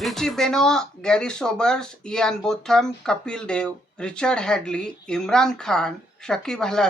Richie Benaud Garry Sobers Ian Botham Kapil Dev Richard Hadlee Imran Khan Shakib Al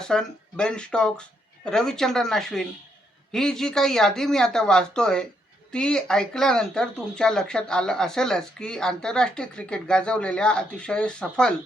Ben Stokes Ravichandran Ashwin ही जी काही यादी मी आता वाचतोय ती ऐकल्यानंतर तुमच्या लक्षात आलं असेलच की आंतरराष्ट्रीय क्रिकेट गाजवलेल्या अतिशय सफल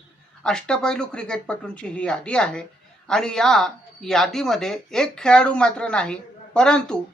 अष्टपैलू क्रिकेटपटूंची ही यादी आहे. आणि या यादीमध्ये एक खेळाडू मात्र नाही परंतु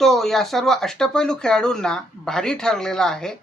तो या सर्व अष्टपैलू खेळाडूंना भारी ठरलेला आहे.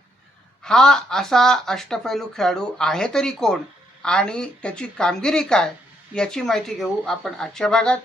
हा असा अष्टपैलू खेळाडू आहे तरी कोण आणि त्याची कामगिरी काय याची माहिती घेऊ आपण आजच्या भागात.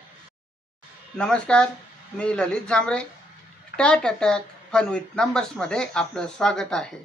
नमस्कार मी Lalit Zambre. Stat attack fun with नंबर्समध्ये आपलं स्वागत आहे.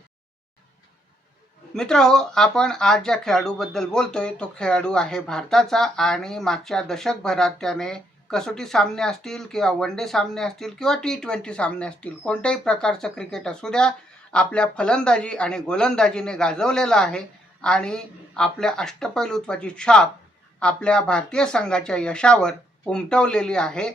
मित्र हो आपण आज ज्या खेळाडूबद्दल बोलतोय तो खेळाडू आहे भारताचा आणि मागच्या दशकभरात त्याने कसोटी सामने असतील किंवा वन डे सामने असतील किंवा टी ट्वेंटी सामने असतील कोणत्याही प्रकारचं क्रिकेट असू द्या आपल्या फलंदाजी आणि गोलंदाजीने गाजवलेला आहे आणि आपल्या अष्टपैलुत्वाची छाप आपल्या भारतीय संघाच्या यशावर उमटवलेली आहे.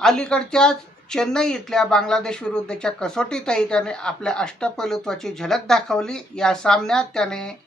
अलीकडच्याच चेन्नई इथल्या बांगलादेश विरुद्धच्या कसोटीतही त्याने आपल्या अष्टपैलुत्वाची झलक दाखवली. या सामन्यात त्याने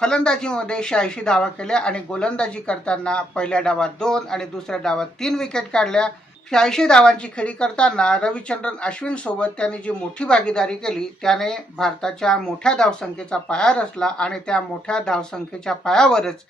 फलंदाजीमध्ये शहाऐंशी धावा केल्या आणि गोलंदाजी करताना पहिल्या डावात दोन आणि दुसऱ्या डावात तीन विकेट काढल्या. शहाऐंशी धावांची खेळी करताना रविचंद्रन अश्विन सोबत त्यांनी जी मोठी भागीदारी केली त्याने भारताच्या मोठ्या धावसंख्येचा पाया रचला आणि त्या मोठ्या धावसंख्येच्या पायावरच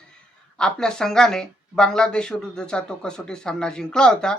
आपल्या संघाने बांगलादेश विरुद्धचा तो कसोटी सामना जिंकला होता.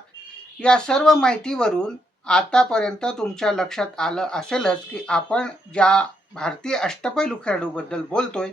या सर्व माहितीवरून आतापर्यंत तुमच्या लक्षात आलं असेलच की आपण ज्या भारतीय अष्टपैलू खेळाडूबद्दल बोलतोय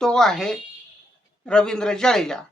तो आहे रवींद्र जडेजा.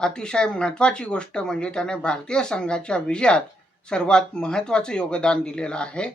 अतिशय महत्त्वाची गोष्ट म्हणजे त्याने भारतीय संघाच्या विजयात सर्वात महत्त्वाचं योगदान दिलेलं आहे.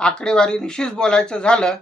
आकडेवारी निश्चित बोलायचं झालं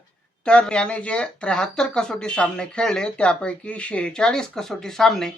तर याने जे त्र्याहत्तर कसोटी सामने खेळले त्यापैकी शेहेचाळीस कसोटी सामने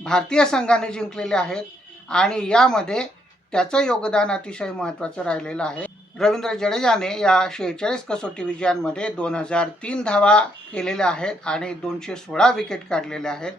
भारतीय संघाने जिंकलेले आहेत आणि यामध्ये त्याचं योगदान अतिशय महत्त्वाचं राहिलेलं आहे. रवींद्र जडेजाने या शेहेचाळीस कसोटी विजयांमध्ये दोन हजार तीन धावा केलेल्या आहेत आणि दोनशे सोळा विकेट काढलेल्या आहेत.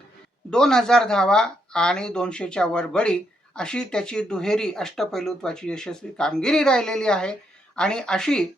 दोन हजार धावा आणि दोनशेच्या वर बळी अशी त्याची दुहेरी अष्टपैलुत्वाची यशस्वी कामगिरी राहिलेली आहे. आणि अशी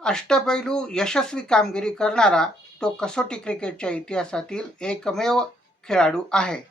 अष्टपैलू यशस्वी कामगिरी करणारा तो कसोटी क्रिकेटच्या इतिहासातील एकमेव खेळाडू आहे.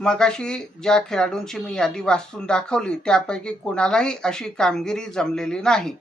मगाशी ज्या खेळाडूंची मी यादी वाचून दाखवली त्यापैकी कोणालाही अशी कामगिरी जमलेली नाही.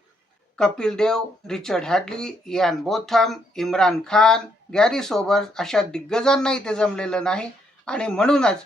Kapil Dev Richard Hadlee Ian Botham Imran Khan Garry Sobers अशा दिग्गजांनाही ते जमलेलं नाही. आणि म्हणूनच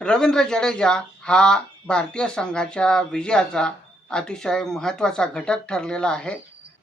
रवींद्र जडेजा हा भारतीय संघाच्या विजयाचा अतिशय महत्त्वाचा घटक ठरलेला आहे.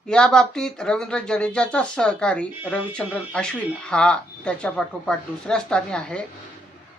या बाबतीत रवींद्र जडेजाचा सहकारी रविचंद्रन अश्विन हा त्याच्या पाठोपाठ दुसऱ्या स्थानी आहे.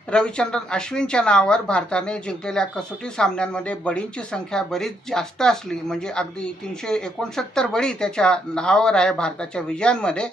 रविचंद्रन अश्विनच्या नावावर भारताने जिंकलेल्या कसोटी सामन्यांमध्ये बळींची संख्या बरीच जास्त असली म्हणजे अगदी तीनशे एकोणसत्तर बळी त्याच्या नावावर आहे भारताच्या विजयांमध्ये.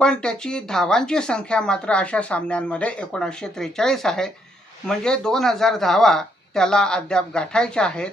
पण त्याची धावांची संख्या मात्र अशा सामन्यांमध्ये एकोणीसशे त्रेचाळीस आहे. म्हणजे दोन हजार धावा त्याला अद्याप गाठायच्या आहेत.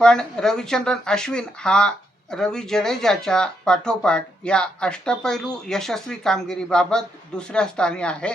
पण रविचंद्रन अश्विन हा रवी जडेजाच्या पाठोपाठ या अष्टपैलू यशस्वी कामगिरीबाबत दुसऱ्या स्थानी आहे.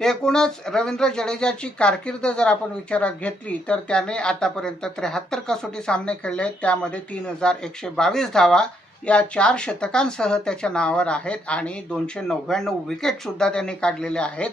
एकूणच रवींद्र जडेजाची कारकीर्द जर आपण विचारात घेतली तर त्याने आतापर्यंत त्र्याहत्तर कसोटी सामने खेळले त्यामध्ये तीन हजार एकशे बावीस धावा या चार शतकांसह त्याच्या नावावर आहेत आणि दोनशे नव्याण्णव विकेटसुद्धा त्यांनी काढलेले आहेत.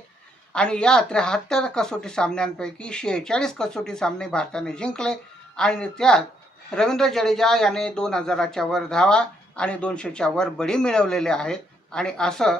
आणि या त्र्याहत्तर कसोटी सामन्यांपैकी शेहेचाळीस कसोटी सामने भारताने जिंकले. आणि त्यात रवींद्र जडेजा याने दोन हजाराच्या वर धावा आणि दोनशेच्या वर बळी मिळवलेले आहेत. आणि असं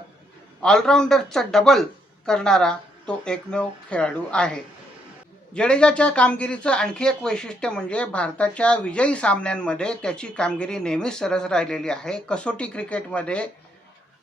ऑलराऊंडरचं डबल करणारा तो एकमेव खेळाडू आहे. जडेजाच्या कामगिरीचं आणखी एक वैशिष्ट्य म्हणजे भारताच्या विजयी सामन्यांमध्ये त्याची कामगिरी नेहमीच सरस राहिलेली आहे. कसोटी क्रिकेटमध्ये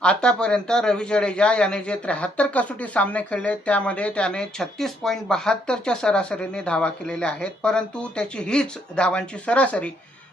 आतापर्यंत रवी जडेजा याने जे त्र्याहत्तर कसोटी सामने खेळले त्यामध्ये त्याने छत्तीस पॉईंट बहात्तरच्या सरासरीने धावा केलेल्या आहेत. परंतु त्याची हीच धावांची सरासरी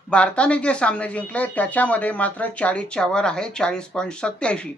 भारताने जे सामने जिंकले त्याच्यामध्ये मात्र चाळीसच्या वर आहे चाळीस पॉईंट सत्याऐंशी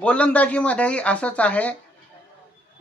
गोलंदाजीमध्येही असंच आहे.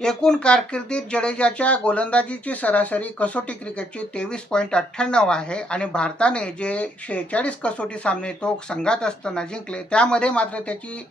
एकूण कारकिर्दीत जडेजाच्या गोलंदाजीची सरासरी कसोटी क्रिकेटची तेवीस पॉईंट अठ्ठ्याण्णव आहे आणि भारताने जे शेहेचाळीस कसोटी सामने तो संघात असताना जिंकले त्यामध्ये मात्र त्याची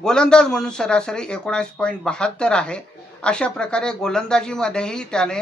गोलंदाज म्हणून सरासरी एकोणीस पॉईंट बहात्तर आहे. अशा प्रकारे गोलंदाजीमध्येही त्याने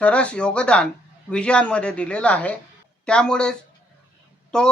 सरस योगदान विजयांमध्ये दिलेलं आहे. त्यामुळेच तो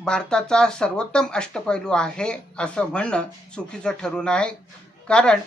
भारताचा सर्वोत्तम अष्टपैलू आहे असं म्हणणं चुकीचं ठरून आहे. कारण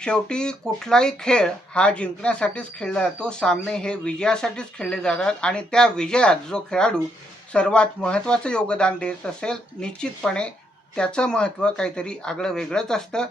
शेवटी कुठलाही खेळ हा जिंकण्यासाठीच खेळला जातो. सामने हे विजयासाठीच खेळले जातात आणि त्या विजयात जो खेळाडू सर्वात महत्त्वाचं योगदान देत असेल निश्चितपणे त्याचं महत्त्व काहीतरी आगळं वेगळंच असतं.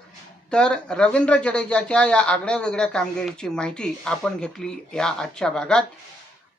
तर रवींद्र जडेजाच्या या आगळ्या वेगळ्या कामगिरीची माहिती आपण घेतली या आजच्या भागात.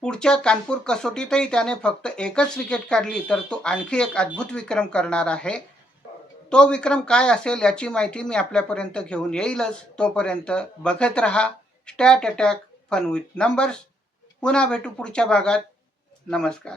पुढच्या कानपूर कसोटीतही त्याने फक्त एकच विकेट काढली तर तो आणखी एक अद्भुत विक्रम करणार आहे. तो विक्रम काय असेल याची माहिती मी आपल्यापर्यंत घेऊन येईलच. तोपर्यंत बघत रहा. Stat attack fun with numbers पुन्हा भेटू पुढच्या भागात. नमस्कार.